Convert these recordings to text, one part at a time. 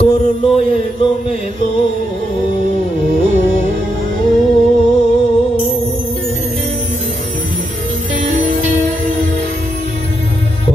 করল এলো মেলো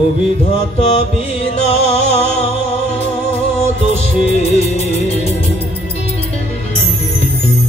অভিধাতা বিনা দোষে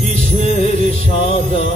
কিসের সাজা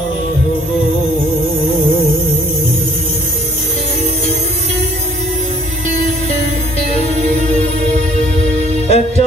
একটা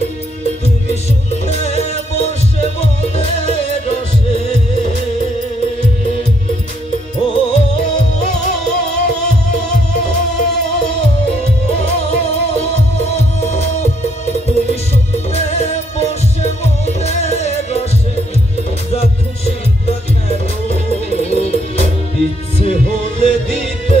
The deep.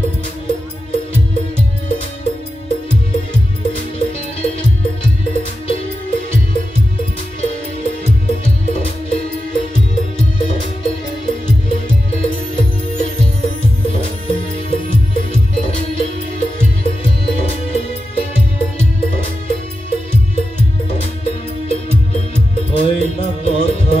কয় কথা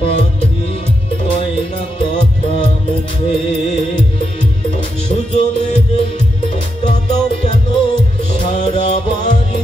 পাখি কয় কথা মুখে। সুজনের কাদাও কেন? সারা বাড়ি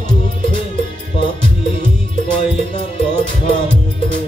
পাখি কয় কথা মুখে।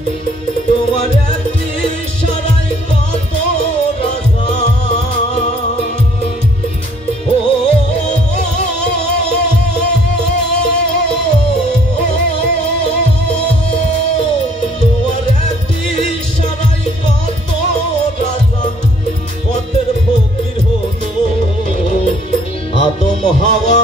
तुम हवा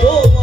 तो